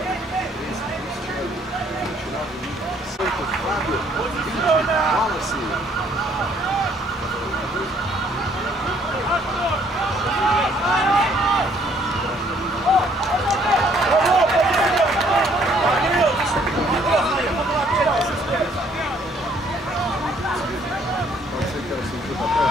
8, Breno, 13, Cristiano, 29, Lucas, 8, Fábio, 20, Wallace. Pode ser que ela se chuta até.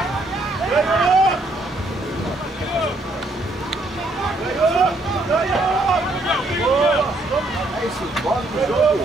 É isso, bola no jogo.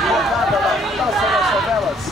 Jogada da Taça das Favelas.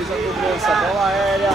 Fez a cobrança, bola aérea.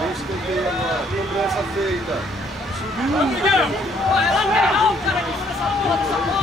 Vem escanteio agora, cobrança feita. Subiu.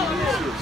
Vinícius.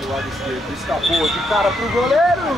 Do lado esquerdo, escapou de cara pro goleiro.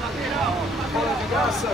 Bola de graça.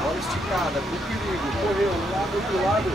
Bola esticada, com perigo. Correu, um lado, outro lado.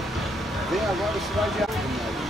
Vem agora o Cidade de Aço.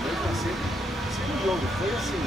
Mesmo assim, segundo jogo, foi assim.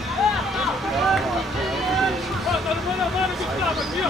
Tá no mano a mano, Gustavo, aqui, ó.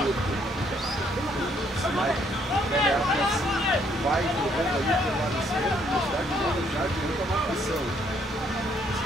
Vai jogando ali pelo lado esquerdo, o já adianta a marcação.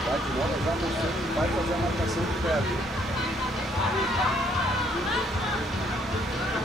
Cidade Nova já mostrando que vai fazer a marcação de perto.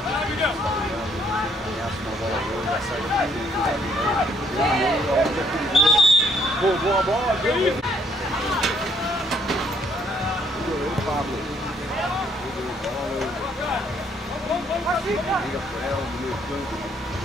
Vai, Miguel. Ameaça uma bola boa, já sai daqui. Onde é perigoso. Roubou a bola, deu. O goleiro Pablo. Bola. Liga por ela, no meio campo.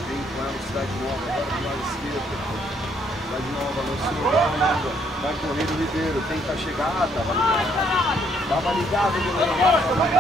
Vem com ela, Cidade Nova, agora do lado esquerdo. Nova, lançou bola longa. Vai correndo o Ribeiro, tenta a chegada. Tava ligado. Tava ligado, Rafa. Vai.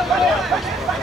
Vai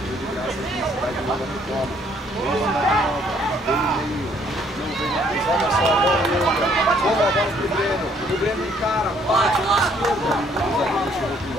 de graça aqui, Cidade Nova retoma. Vem Cidade Nova, no meio. Não vem mais, olha só a bola longa. Boa a bola pro Breno. O Breno encara, bate na esquerda.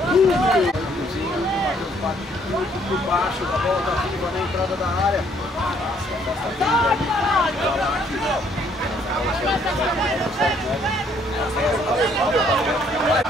Uh! muito por baixo, a bola tá viva na entrada da área. Nossa, basta bem ali. Balac.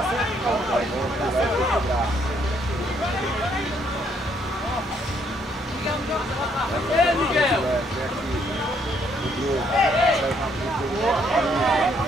Ei, Miguel.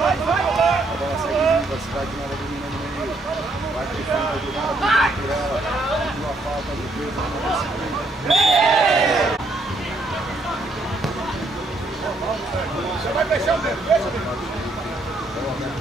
A bola segue viva, a cidade nova dominando no meio. Vai pro fundo, dominada por ela. Uma falta do Deus, Você vai fechar o dedo, fecha o dedo. O o o.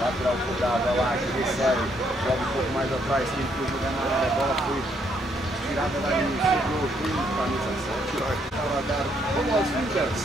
Lateral cobrado, olha lá, que recebe. Joga um pouco mais atrás, tentou jogar na área. A bola foi tirada dali, sobrou, foi camisa 7. Para dar boas-vindas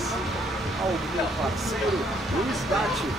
ao meu parceiro Luiz Dati,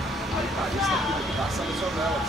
Favelas.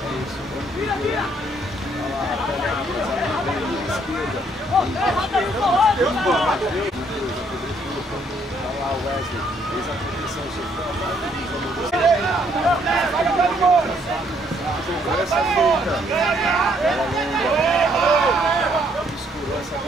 É isso, vamos ver. Olha lá, a vem à esquerda. Olha o Wesley fez a proteção, sofreu a falta. Rouba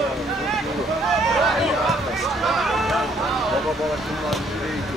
a bola aqui no lado direito.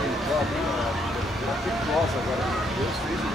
Tem toque. Nossa, agora Deus fez o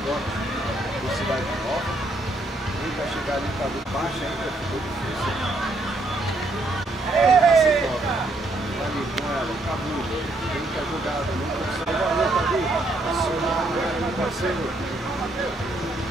do Cidade Nova. Ele vai chegar ali, tá do baixo ainda, ficou difícil. Ali com ela, Cadu, tenta a jogada, não consegue, valeu Cadu, acionou a mulher ali, parceiro,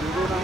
jogou na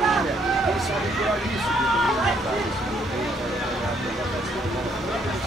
sabe por ali, subiu,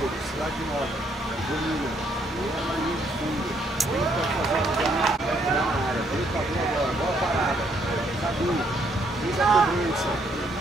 jogo. Cidade Nova, domina. Bola na linha de fundo. Tenta fazer o lugar, na área. Veio o Cadu agora, bola parada. Cadu, fez a cobrança.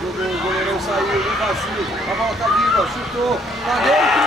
Jogou, o goleirão saiu, no vazio. A bola tá viva, chutou, tá dentro!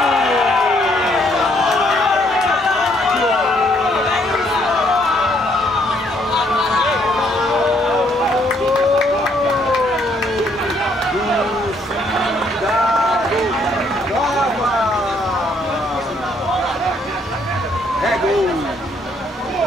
É gol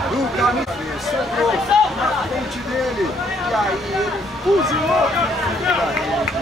do camisa, sobrou na frente dele e aí ele fuzilou o fundo da rede.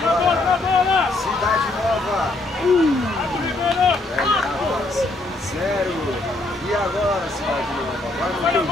Agora, Cidade Nova, Velhas, zero. E agora, Cidade Nova, vai no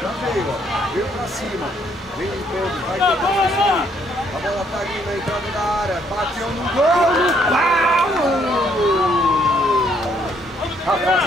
já veio, ó, veio pra cima, vem limpando, vai tentar construir. A bola tá ali na entrada da área, bateu no gol, no pau!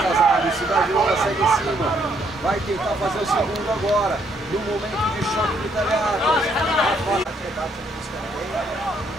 Casado, Cidade Nova segue em cima. Vai tentar fazer o segundo agora. No momento de choque do. Rafael Um a 0, 1 a 0,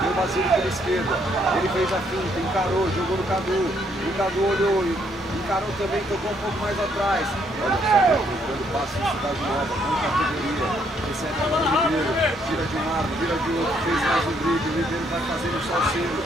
veio o Basílio pela esquerda, ele fez a finta, encarou, jogou no Cadu, o Cadu olhou, encarou também, tocou um pouco mais atrás. Olha só, dando passe em Cidade Nova, com categoria, recebe a bola do Ribeiro, tira de um lado, vira de outro, fez mais um drible, o Ribeiro vai fazendo o salseiro,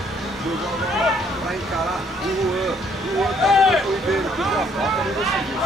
jogou a bola para encarar o Juan, o Juan tá com o Ribeiro, pediu a falta, não decidiu.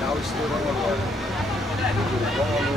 Dá o estourão agora. Bola.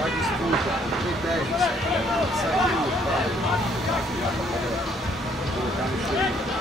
Vai disputa. Protege. Saiu. Vai. No longa. Bola longa. Quem é que corre?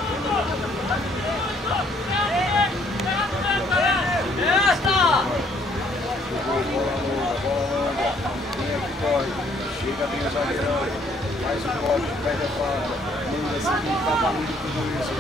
Chega bem o. Faz o corte. Pede a falta. Manda seguir. Tá barulho tudo isso.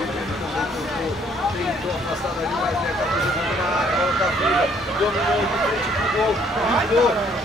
Tocou. Tentou afastar dali. Mas é acabou jogando na área. Bola tá viva. Dominou de frente pro gol.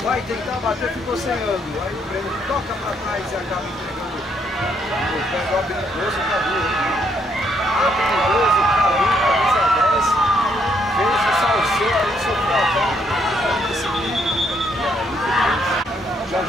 Vai tentar bater. Ficou sem ângulo. Aí o Breno toca pra trás e acaba entregando. O pé do habilidoso Cadu.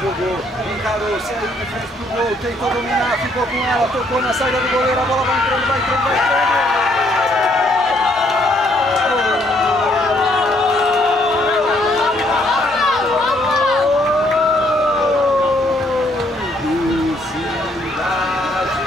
Jogou, encarou, saiu de frente pro gol, tentou dominar, ficou com ela, tocou na saída do goleiro, a bola vai entrando, vai entrando, vai entrando. Cidade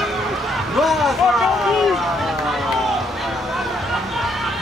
Nova!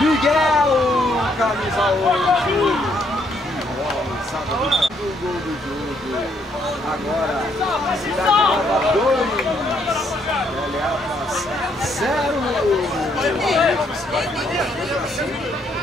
Miguel, camisa 8. Bola lançada do gol do jogo. Agora, Cidade Nova 2. LA faz 0.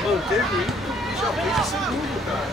Manteve o ímpeto e já fez o segundo, cara.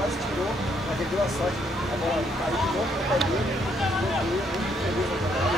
quase tirou, mas ele deu a sorte. A bola caiu de novo no pé dele, muito feliz na jogada.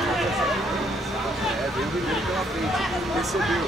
É, veio o Ribeiro pela frente. Recebeu.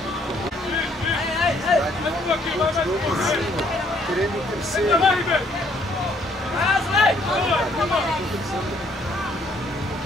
Continuou por cima, querendo o terceiro.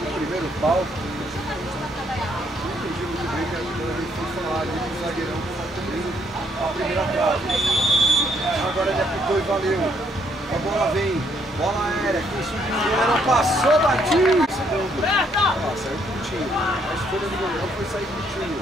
No primeiro pau, muito bem que a foi falar ali do zagueirão que está cobrindo a primeira trave. Agora ele apitou e valeu. A bola vem, bola aérea, quem subiu o goleirão passou, batiu. Segundo. Ó, saiu curtinho. A escolha do goleirão foi sair curtinho.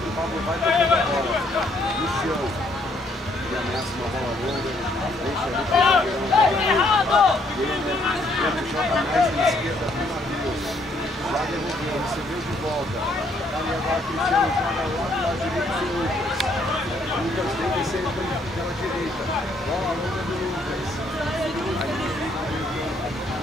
O Pablo vai tocando a bola no chão. Ele ameaça uma bola longa, na frente ali, o goleirão. E ele joga mais na esquerda lá do Lucas. Vem descendo pela direita. Bola longa do Lucas.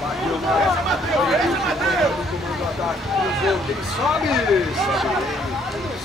Bateu mais. No comando do ataque. Cruzou. Sobe.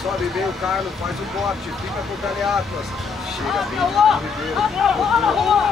Sobe bem. O Carlos. Faz o bote. Fica com o Caleatas. Chega bem o Ribeiro.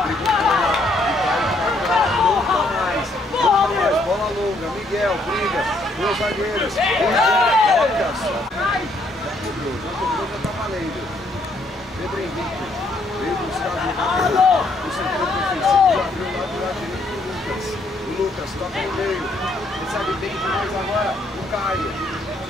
Brigou com ele. Não tá mais. Não mais. Bola longa. Miguel. Briga. Dois zagueiros. Olha só. Já cobrou. Já cobrou. Já tá valendo. Pedro Henrique. Veio buscar o setor defensivo. Já abriu lá do lado direito do Lucas. O Lucas toca no meio. Recebe bem demais agora o Caio.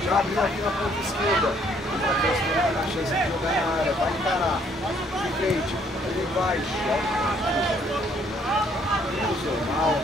Já abriu aqui na ponta esquerda. O Matheus tem a chance de jogar na área. Vai encarar. De frente. Ele vai. Cruzou mal. O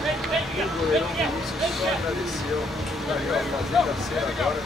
goleirão Vinícius só agradeceu. Aí, ó, fazendo a cena agora.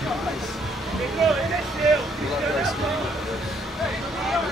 Demais. Do lateral esquerdo. O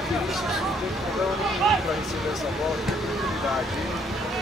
Vinícius não tem problema nenhum para receber essa bola, tem tranquilidade.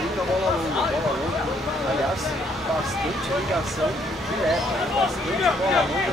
Muita bola longa, bola longa. Aliás, bastante ligação direta, bastante bola longa.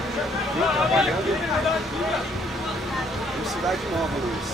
Vem trabalhando no Cidade Nova, Luiz.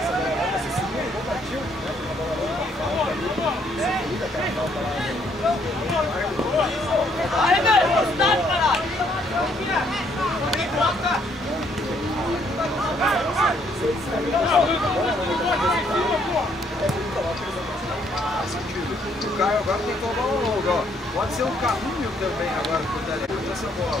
Faz sentido. O Caio agora tem que tomar bola longa, ó. Pode ser um caminho também agora pro Daniel essa bola.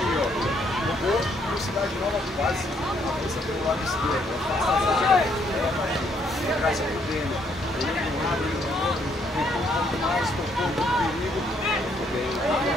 Aí, ó. Jogou pro Cidade Nova quase avança pelo lado esquerdo. Afasta a zaga. Fica atrás do Grêmio. Ele de um lado, ele do outro. Tentou um pouco mais, tocou com perigo.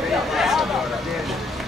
Bem, a peça agora. Daniel.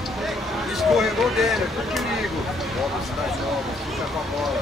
Escorregou dele, com perigo. Volta a Cidade Nova, fica com a bola.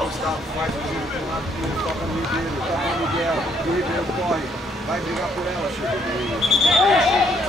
O Gustavo faz o giro de um lado pro outro, toca no Ribeiro, toca no Miguel. O Ribeiro corre, vai brigar por ela, bem.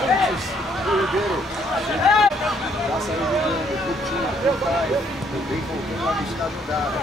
Antes do Ribeiro. Já saiu jogando, curtindo, não cai. Também voltando a buscar jogada.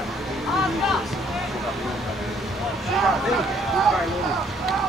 Chega bem o Carlone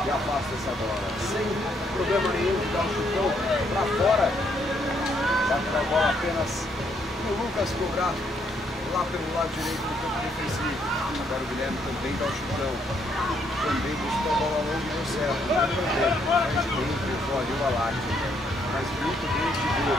e afasta essa bola. Sem problema nenhum de dar um chutão pra fora. Bate a bola apenas no Lucas cobrar lá pelo lado direito do campo defensivo. Agora o Guilherme também dá o chutão. Também buscou a bola longa e deu certo. Muito bem. Mas bem levou ali o Alate. Mas muito bem de gol.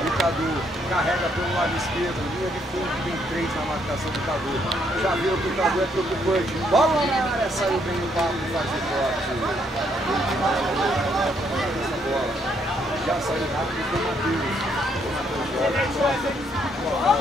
O Cadu carrega pelo lado esquerdo, linha de fundo, tem três na marcação do Cadu. Já viu que o Cadu é preocupante. Bola na área, saiu bem o Papo, faz o corte. Já saiu rápido com o Matheus. O Matheus joga, Tá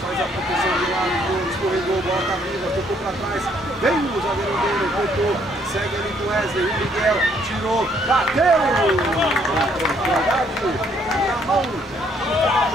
faz a proteção de lado, escorregou, bola tá viva, tocou pra trás. Vem o zagueiro dele, voltou. Segue ali com Wesley, o Miguel tirou, bateu! Na mão a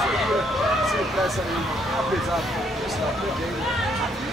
segura, sem pressa nenhuma, apesar de estar perdendo.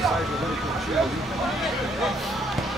sai jogando curtinho ali.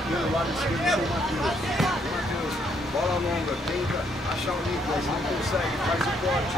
Pelo lado esquerdo tem o Matheus. Matheus, bola longa, tenta achar o Nicolas, não consegue, faz o corte.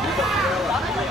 Liga por ela,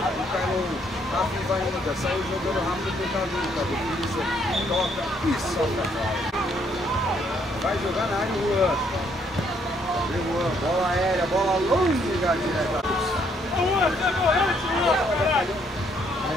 o Cailon, tá vivo ainda, saiu jogando rápido pro Cadu. Cadu pisa, toca e solta a bola. Vai jogar na área o Juan. Juan, bola aérea, bola longa direta.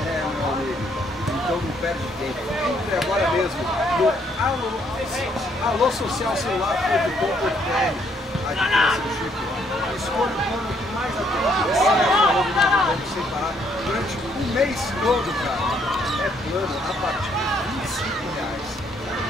É, meu amigo. Então não perde tempo. Entre agora mesmo no alô, alô social celular.com.br. Aqui na Chico. Escolha o plano que mais atende. Vamos separar durante o mês todo, cara. É plano a partir de 25 reais.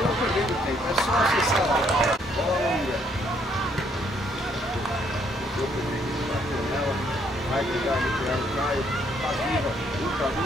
Não perdendo tempo, é só acessar lá. Longa. Eu peguei nela. Vai brigar ali ela, o Caio. Tá viva. O Cadu.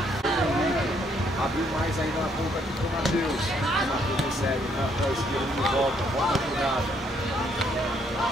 Abriu mais ainda na ponta aqui com o Matheus. O Matheus recebe na pé esquerda de volta. Volta a jogada.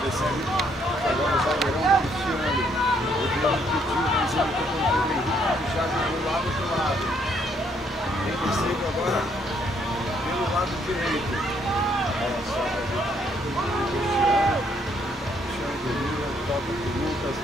Recebe agora o zagueirão Cristiano. Já jogou do outro lado. Quem recebe agora pelo lado direito. Olha só, Cristiano. Cristiano domina, toca pro Lucas,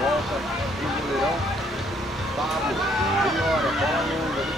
volta pro goleirão. Pablo, bola longa do.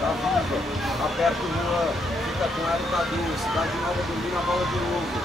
Tá viva, aperta o Juan, fica com ela o Cadu, Cidade Nova domina a bola de novo.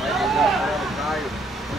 Vai jogando por ela o Caio,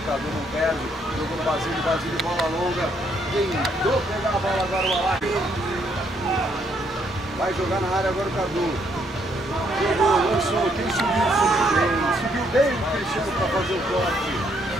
Cadu não perde, jogou no Basílio, Basílio, bola longa. Tentou pegar a bola agora o Alá. Vai jogar na área agora o Cadu. Jogou, lançou, quem subiu, subiu bem. Subiu bem o Cristiano para fazer o corte.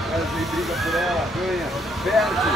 Wesley briga por ela, ganha, perde.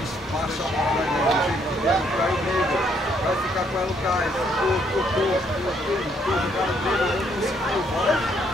Despacha a bola ali. Pega o Caio Veiga. Vai ficar com ela o Caio. Tocou, tocou, tocou, tocou. Jogaram bem, não conseguiu. Bola.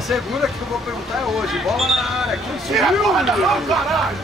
Segura que eu vou perguntar é hoje. Bola na área. Quem subiu? mão, caralho!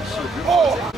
Porra!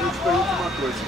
Eu te pergunto uma coisa.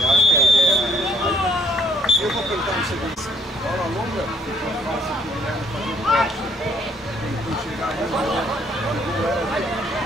Eu acho que a ideia é. Eu vou perguntar no seguinte. Bola longa, ficou fácil que o Guilherme fazer o corte. Tentou chegar o Wesley.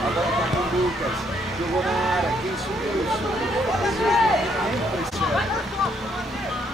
Agora tá com o Lucas. Jogou na área. Quem subiu? Subiu. Quem pressiona?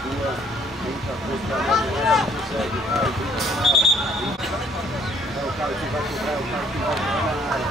Boa. Tenta cobrar a bola. Não consegue. Caio, brinca com ela. É o cara que vai cobrar. É o cara que vai cobrar na área.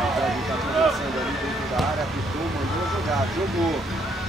O Davi tá conversando ali dentro da área, apitou, mandou jogar, jogou.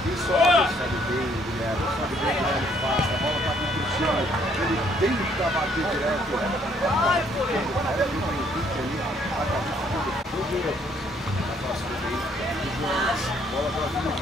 E sobe, sobe bem o Guilherme, sobe bem o Guilherme faz, a bola tá com o Cristiano, ele tenta bater direto. Olha o Henrique ali, acabou ficando jogou. Afastou bem o Jones, bola pra Viva.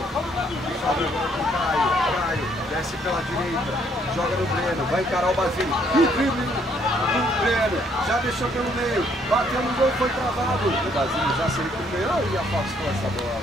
Sobe agora com o Caio, Caio, desce pela direita, joga no Breno, vai encarar o Basílio. E o drible do Breno, já deixou pelo meio, bateu no gol, foi travado. O Basílio já saiu primeiro e afastou essa bola.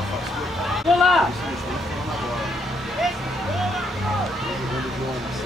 Afastou. Vamos lá!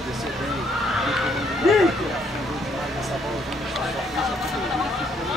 Desceu bem. E o comando ele afundou demais essa bola. Só. Ficou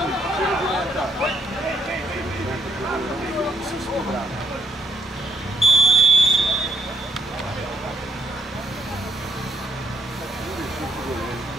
de meta. De meta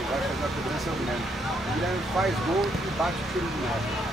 vai fazer a cobrança é o Guilherme. O Guilherme faz gol e bate o tiro de meta.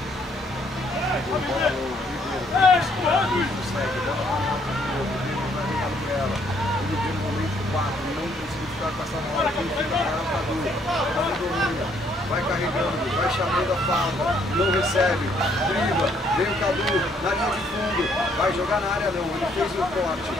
Vai carregando. Vai chamando a falta. Não recebe. Dribla. Vem o Cadu na linha de fundo. Vai jogar na área não. Ele fez o corte.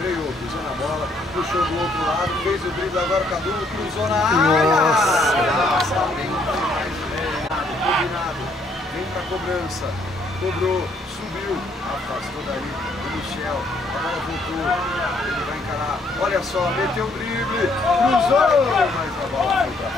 Freou, cruzou na bola, puxou do outro lado, fez o drible agora o Cadu, cruzou na área. Nossa, bem demais, combinado, combinado. Vem pra cobrança, cobrou, subiu, afastou dali o Michel, a bola voltou, ele vai encarar, olha só, meteu o drible, cruzou, mas a bola foi pra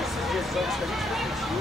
Esses dias que a gente repetiu,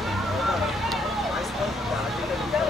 mais quantidade que a gente tá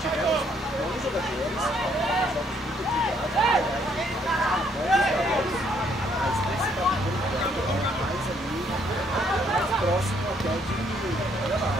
Tivemos bons jogadores, jogos muito obrigados, bons jogadores, mas esse tá ficando mais ali, mais próximo até de, olha lá,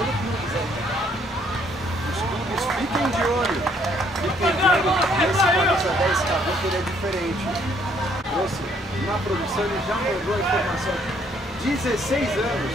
olho clubes aí. Os clubes fiquem de olho, fiquem de olho nesse camisa 10 k porque ele é diferente. Trouxe produção, ele já mandou a informação. 16 anos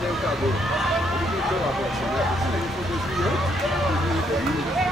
tem o Cadu. Ele gritou pra você, né? Ele foi 2008, 2008.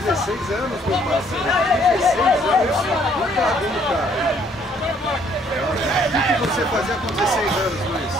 16 anos, meu parceiro. 16 anos o Cadu, cara. O que, que você fazia com 16 anos, Luiz?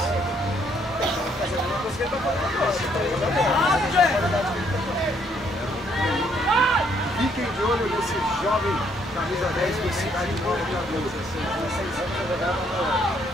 Fiquem de olho nesse jovem camisa 10 do Cidade Boa Cadu. 16 anos eu jogava no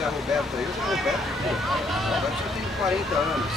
Zé Roberto aí, o Zé Roberto, pô, o já tem 40 anos,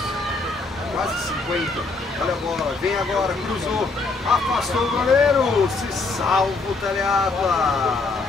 quase 50. Olha a bola, vem agora, cruzou, afastou o goleiro, se salva o Teleapa.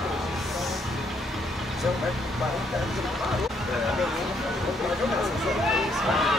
Zé Roberto, 40 anos, ele parou. E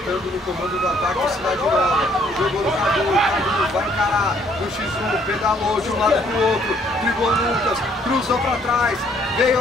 voltando no comando do ataque o Cidade Nova. Jogou no Cadu, Cadu vai encarar no X1, pedalou de um lado pro outro, driblou o Lucas, cruzou pra trás, veio,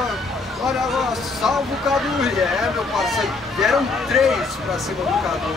olha agora, salva o Cadu. É, meu parceiro, deram três pra cima do Cadu.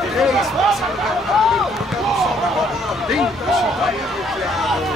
Três pra cima do Cadu, o Cadu sobra com a bola chutaria do Thiago.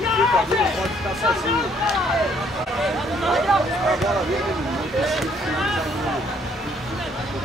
O Cadu não pode ficar sozinho. Agora vem não conseguiu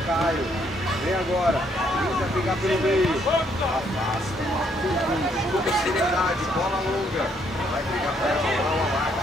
Caio. Vem agora. Tenta pegar pelo meio. Afasta. Com, seriedade. Bola longa. Vai pegar para ela. Bola larga.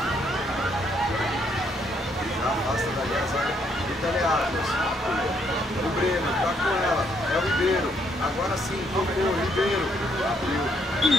Já afasta dali a zaga. O Breno tá com ela. É o Ribeiro. Agora sim, tocou. Ribeiro. Abriu.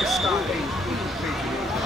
Está em impedimento.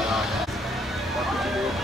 Toque de novo.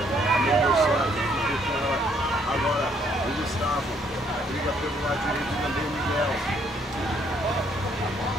Agora o Gustavo. Briga pelo lado direito também o Miguel.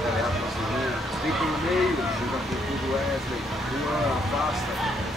É, conseguiu. Fica no meio. Joga por tudo Wesley. Juan afasta.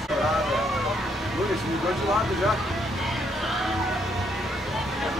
Parada. Luiz mudou de lado já.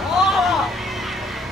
Bola!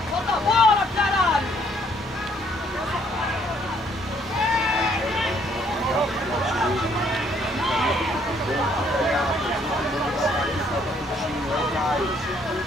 Bota a bola, caralho!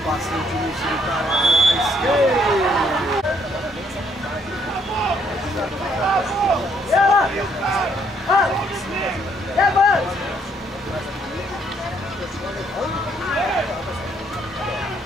Bastante luxo do cara.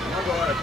Como agora,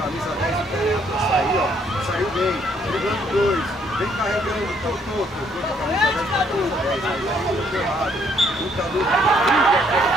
camisa 10 o Pelé pra sair, ó. Saiu bem, driblando dois. Vem carregando, tocou, tocou com a camisa 10 pra camisa 10. Aí tocou errado. O briga pela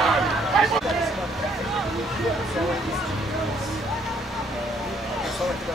área. pessoal aqui da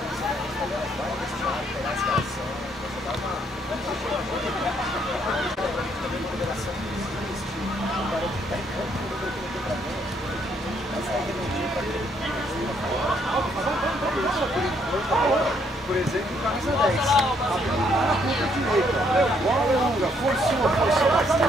o o exemplo, camisa 10. Abriu na ponta direita. Bola longa, forçou, forçou bastante.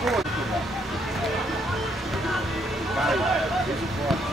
Corto. Vai, fez o corte.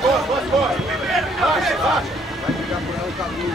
Boas, boas, boas. Baixa, baixa. Vai brigar por ela o Cadu.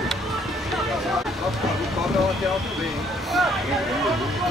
O cobra a lateral também, hein?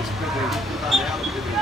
Esse Pedrinho tá nela, o Pedrinho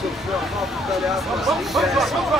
sofreu a falta do Galhardo, Vamos, assim, vamos, vamos, desce. vamos,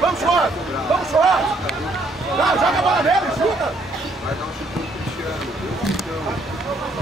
vamos, suave. Vamos, suave. Não, joga a bola nele, chuta. Vai dar um chute no Cristiano.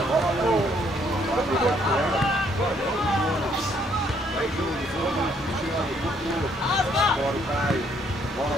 Bola longa. Vai brigar por ela. Jonas. Agora o Caio. Bola.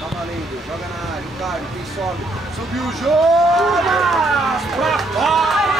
Tá valendo. Joga na área, o Caio, quem sobe? Subiu o Jonas! Pra fora!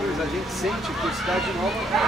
Luiz. A gente sente que Cidade Nova né?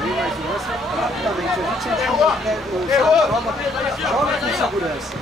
Vem mais lance rapidamente. A gente sente que Nova joga com segurança.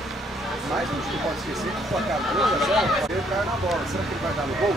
Mas a gente não pode esquecer que o placar 2 a 0 ele caiu na bola. Será que ele vai dar no gol?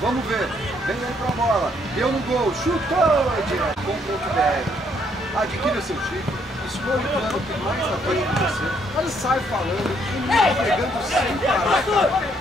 Vamos ver. Vem aí pra bola. Deu no gol. Chutou direto. Com.br. Adquira seu chip. Escolha o plano que mais atende você. Mas sai falando. E me entregando sem parar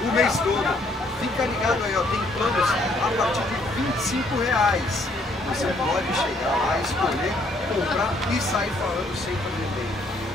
o mês todo. Fica ligado aí, ó. Tem planos a partir de 25 reais. Você pode chegar lá, escolher, comprar e sair falando sem fazer.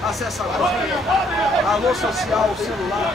Acesse agora alô social celular.com.br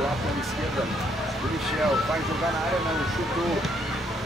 lá pela esquerda o Michel vai jogar na área, não, chutou.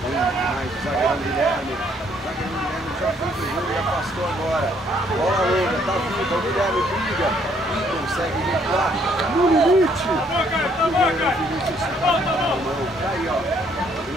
Mais zagueirão Guilherme. O zagueirão Guilherme já foi pro jogo e afastou agora. Bola longa, tá viva, o Guilherme briga e consegue recuar no limite. O goleiro Vinícius mão. Tá aí, ó.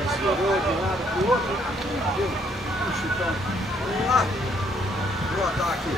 De um lado pro outro deu um chutão lá pro ataque.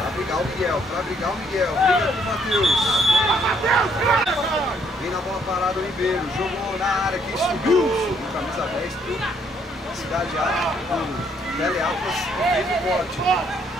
Pra brigar o Miguel, pra brigar o Miguel. Briga com o Matheus. Vem na bola parada o Ribeiro. Jogou na área aqui, subiu. Subiu camisa 10 pro Cidade Alta. Teleatlas o corte.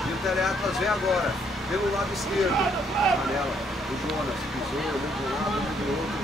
E o Teleatlas vem agora. Pelo lado esquerdo. Amarela. O Jonas pisou, olhou de um lado, olhou do outro.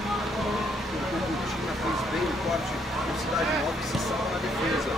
O Cucutinha fez bem o corte. O Cidade Nova se salva na defesa.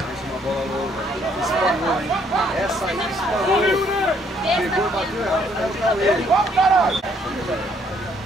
Mais uma bola longa. Espanou, hein? Essa aí espanou. Pegou, bateu errado, né? O Cauê.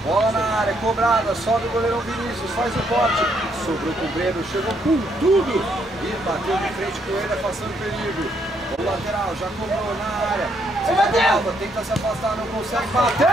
Bola na área, cobrada, sobe o goleirão Vinícius, faz o corte. Sobrou com o Breno, chegou com tudo. E bateu de frente com ele, afastando o perigo. O lateral já cobrou na área. Se bateu! Tenta se afastar, não consegue. Bateu!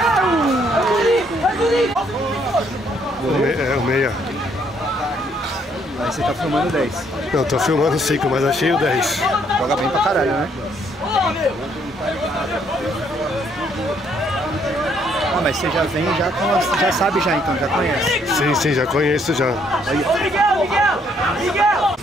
O me- É, o meia. Aí você tá filmando 10. Não, tô filmando 5, mas achei o 10. Joga bem pra caralho, né? Ah, mas você já vem, já, com- já sabe já então, já conhece. Sim, sim, já conheço já. Miguel, Miguel! Miguel!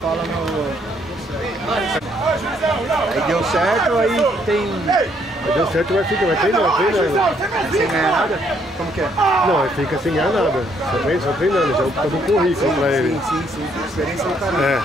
Fala no... Aí deu certo, aí tem... Mas deu certo, vai ficar, vai treinar, treinando. Sem ganhar nada? Como que é? Não, ele fica sem ganhar nada. Só, trein- só treinando, já tá no currículo pra ele. Sim, sim, sim. Experiência do caralho. É.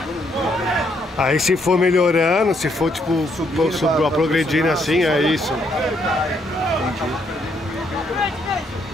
Aí se for melhorando, se for tipo Subindo sub, pra- pra progredindo assim, é isso.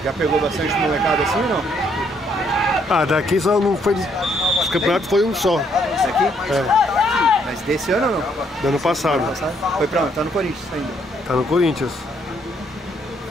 Já pegou bastante molecada assim ou não? Ah, daqui só não foi. Os campeonatos foi um só, Esse aqui? É. Mas desse ano ou não? do ano passado. Passado? Foi pra onde? Tá no Corinthians ainda. Tá no Corinthians.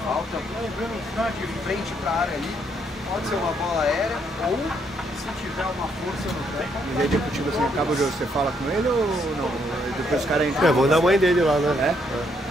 Falta de frente para a área ali. Pode ser uma bola aérea ou se tiver uma força no pé. Mas aí depois, tipo assim, acaba jogo, você fala com ele ou não? Depois os caras entram. É, vou dar a mãe dele lá, É? né? Ah, entendi.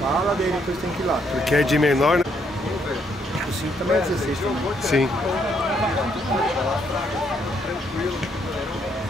Fala dele, depois tem que ir lá. Porque é de menor, né? O 5 também é 16 também. Sim. Tranquilo.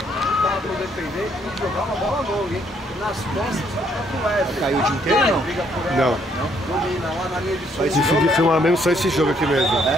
Não dá para defender e jogar uma bola longa, hein? Nas costas do Wesley. Caiu o dia inteiro não? Ela. Não. Domina lá na linha de filmar mesmo só esse jogo aqui mesmo. Joga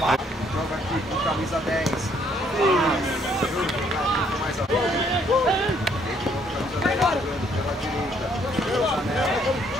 aqui com camisa 10. Fez. Mais a bola. Camisa 10 jogando pela direita. Janela. Jogador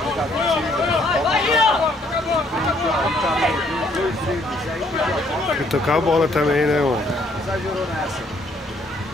Vai, Dois dribles. E aí pediu a bola. Tem que tocar a bola também, né, mano? Exagerou nessa.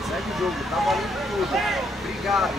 Segue o jogo, tá valendo tudo. Obrigado,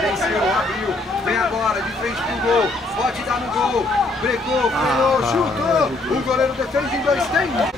venceu, abriu. Vem agora, de frente pro gol. Pode dar no gol. Brecou, freou, chutou. O goleiro defende em dois tempos.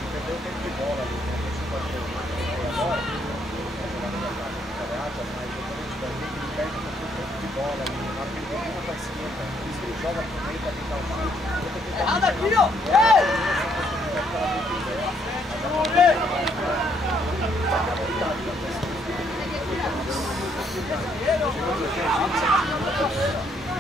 Errado aqui, ó! Ei!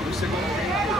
No segundo tempo.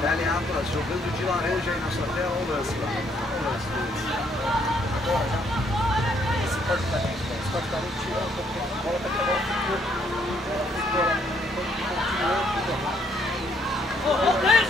Dele Atlas jogando de laranja aí na sua tela. Olha o lance lá. Olha o lance.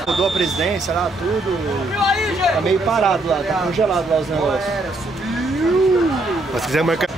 Mudou a presidência lá, tudo. Tá meio parado lá, tá congelado lá os negócios. Subiu! Mas se quiser marcar.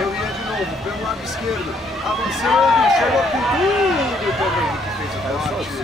Eu ia de novo, pelo lado esquerdo, avançando, chegou com tudo, também que fez o corte.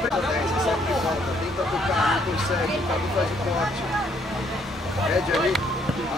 Pega 10, recebe de volta, tenta tocar, não consegue, o Cadu faz o corte. Pede ali,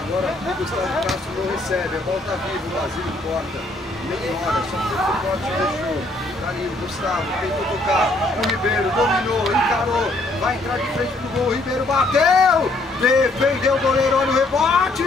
agora o Gustavo Castro não recebe, a volta viva, o Basílio corta. Nem hora, só fez o corte deixou. Tá livre, Gustavo, tentou tocar, o Ribeiro dominou, encarou, vai entrar de frente pro gol, o Ribeiro bateu, defendeu o goleiro, olha o rebote,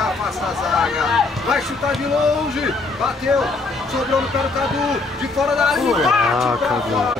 afasta a zaga, vai chutar de longe, bateu, sobrou no pé do Cadu, de fora da área, Ah, bate pra Cadu. fora.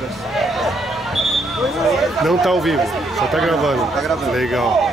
Não tá ao vivo, só tá gravando. Tá gravando. Legal.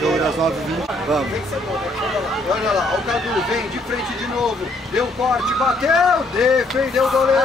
Jogo das 9h20. Vamos. Olha lá, o Cadu vem de frente de novo. Deu corte, bateu, defendeu o goleiro.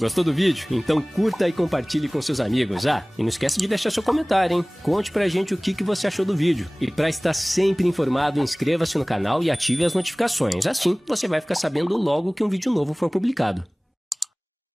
Gostou do vídeo? Então curta e compartilhe com seus amigos. Ah, e não esquece de deixar seu comentário, hein? Conte pra gente o que, que você achou do vídeo. E pra estar sempre informado, inscreva-se no canal e ative as notificações. Assim, você vai ficar sabendo logo que um vídeo novo for publicado.